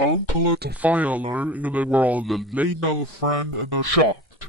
unplugged the fire alarm and they were all the late of a friend and they're shocked.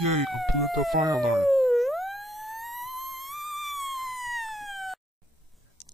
Yay, unplugged the fire alarm.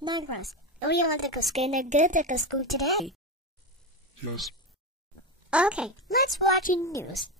Negros, do you want to go skating good at school today? Yes. Okay, let's watch the news.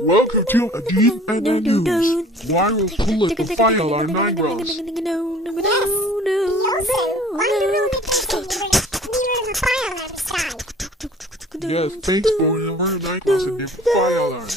Welcome to Again and the News. Why will pull it the fire alarm? Yes, thanks for your nine grows and the fire alarm.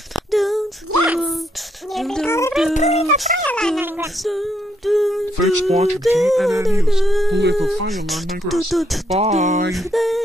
Thanks for watching the News. Pull it the fire alarm. Bye.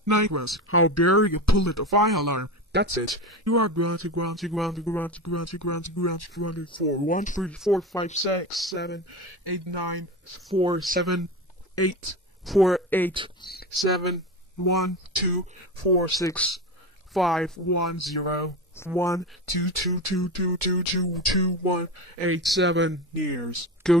Oh, how dare you pull it the fire alarm? That's it. You are grounded, grounded, grounded, grounded, grounded, grounded, grounded, grounded for one, three, four, five, six, seven, eight, nine, four, seven, eight, four, eight, seven, one, two, four, six, five, one, zero, one, two, two, two, two, two, two, two, one, eight, seven years. Go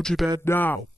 to bed now.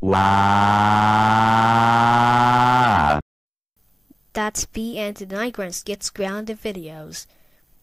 Wow. That's B and the Lynn Grantz Gets Grounded videos.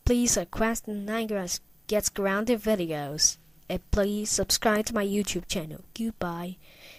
Please request the Lynn Grantz Gets Grounded videos. And please subscribe to my YouTube channel. Goodbye.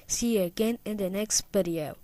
See you again in the next video.